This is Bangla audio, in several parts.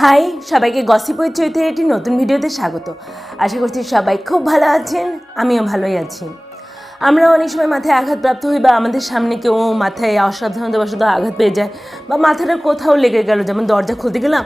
হাই, সবাইকে গসিপের চৈতের একটি নতুন ভিডিওতে স্বাগত। আশা করছি সবাই খুব ভালো আছেন, আমিও ভালোই আছি। আমরা অনেক সময় মাথায় আঘাতপ্রাপ্ত হই বা আমাদের সামনে কেউ মাথায় অসাবধানতাবশত আঘাত পেয়ে যায় বা মাথাটা কোথাও লেগে গেল, যেমন দরজা খুলতে গেলাম,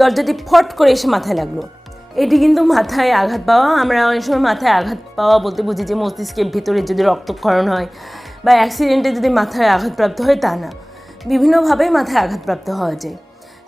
দরজাটি ফট করে এসে মাথায় লাগল। এটি কিন্তু মাথায় আঘাত পাওয়া, আমরা অনেক সময় মাথায় আঘাত পাওয়া বলতে বুঝি যে মস্তিষ্কের ভিতরে যদি রক্তক্ষরণ হয় বা অ্যাক্সিডেন্টে যদি মাথায় আঘাতপ্রাপ্ত হয় তা না। বিভিন্নভাবেই মাথায় আঘাতপ্রাপ্ত হওয়া যায়।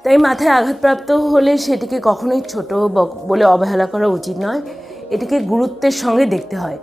তাই মাথায় আঘাতপ্রাপ্ত হলে সেটিকে কখনোই ছোট বলে অবহেলা করা উচিত নয়। এটিকে গুরুত্বের সঙ্গে দেখতে হয়।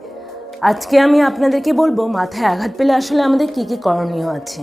আজকে আমি আপনাদেরকে বলব, মাথায় আঘাত পেলে আসলে আমাদের কী কী করণীয় আছে?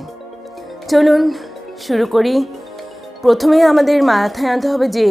চলুন শুরু করি। প্রথমে আমাদের মাথায় আনতে হবে যে,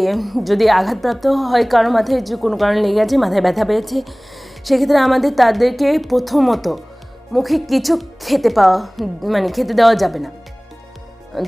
যদি আঘাতপ্রাপ্ত হয় কারও মাথায় যে কোনো কারণে লেগে আছে মাথায় ব্যথা পেয়েছে, সেক্ষেত্রে আমাদের তাদেরকে প্রথমত মুখে কিছু খেতে পাওয়া মানে খেতে দেওয়া যাবে না।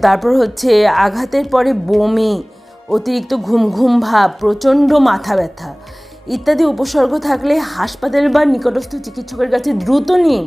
তারপর হচ্ছে আঘাতের পরে বমি, অতিরিক্ত ঘুম ঘুম ভাব, প্রচণ্ড মাথা ব্যথা ইত্যাদি উপসর্গ থাকলে হাসপাতাল বা নিকটস্থ চিকিৎসকের কাছে দ্রুত নিন।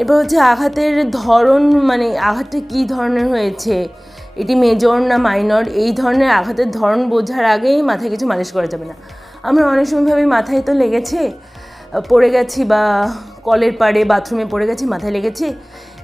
এরপর হচ্ছে আঘাতের ধরন মানে আঘাতটা কী ধরনের হয়েছে, এটি মেজর না মাইনর এই ধরনের আঘাতের ধরন বোঝার আগেই মাথায় কিছু মালিশ করা যাবে না। আমরা অনেক সময় ভাবি, মাথায় তো লেগেছে, পড়ে গেছি বা কলের পাড়ে, বাথরুমে পড়ে গেছি, মাথায় লেগেছে।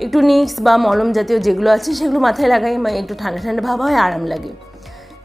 একটু নিক্স বা মলম জাতীয় যেগুলো আছে, সেগুলো মাথায় লাগাই মানে একটু ঠান্ডা ঠান্ডা ভাব হয়, আরাম লাগে।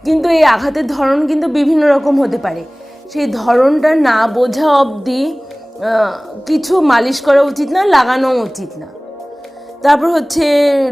কিন্তু এই আঘাতের ধরন কিন্তু বিভিন্ন রকম হতে পারে। সেই ধরনটা না বোঝা অবধি কিছু মালিশ করা উচিত না লাগানো উচিত না। তারপর হচ্ছে,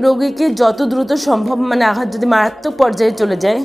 রোগীকে যত দ্রুত সম্ভব মানে আঘাত যদি মারাত্মক পর্যায়ে চলে যায়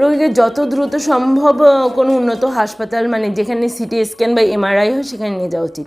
রোগীকে যত দ্রুত সম্ভব কোনো উন্নত হাসপাতাল মানে যেখানে সিটি স্ক্যান বা এমআরআই হয়, সেখানে নিয়ে যাওয়া উচিত।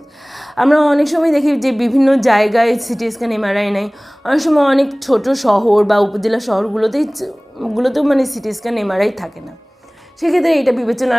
আমরা অনেক সময় দেখি যে বিভিন্ন জায়গায় সিটি স্ক্যান, এমআরআই নেয় অনেক সময় অনেক ছোট শহর বা উপজেলা শহরগুলোতেই গুলোতেও মানে সিটি স্ক্যান, এমআরআই থাকে না। সেক্ষেত্রে এটা বিবেচনা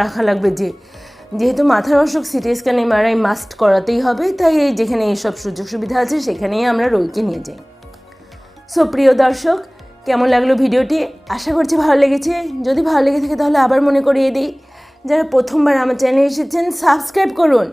রাখা লাগবে যে, যেহেতু মাথার অসুখ সিটি স্ক্যান, এমআরআই মাস্ট করাতেই হবে, তাই যেখানে এইসব সুযোগ সুবিধা আছে, সেখানেই আমরা রোগীকে নিয়ে যাই। সো প্রিয় দর্শক কেমন লাগল ভিডিওটি? আশা করছি ভালো লেগেছে। যদি ভালো লেগে থাকে তাহলে আবার মনে করিয়ে দিই। যারা প্রথমবার আমার চ্যানেলে এসেছেন, সাবস্ক্রাইব করুন।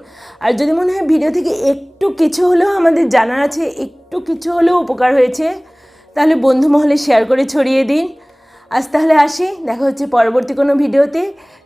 আর যদি মনে হয় ভিডিও থেকে একটু কিছু হলেও আমাদের জানার আছে, একটু কিছু হলেও উপকার হয়েছে, তাহলে বন্ধু মহলে শেয়ার করে ছড়িয়ে দিন। আজ তাহলে আসি, দেখা হচ্ছে পরবর্তী কোনো ভিডিওতে।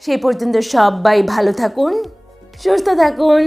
সেই পর্যন্ত সবাই ভালো থাকুন, সুস্থ থাকুন।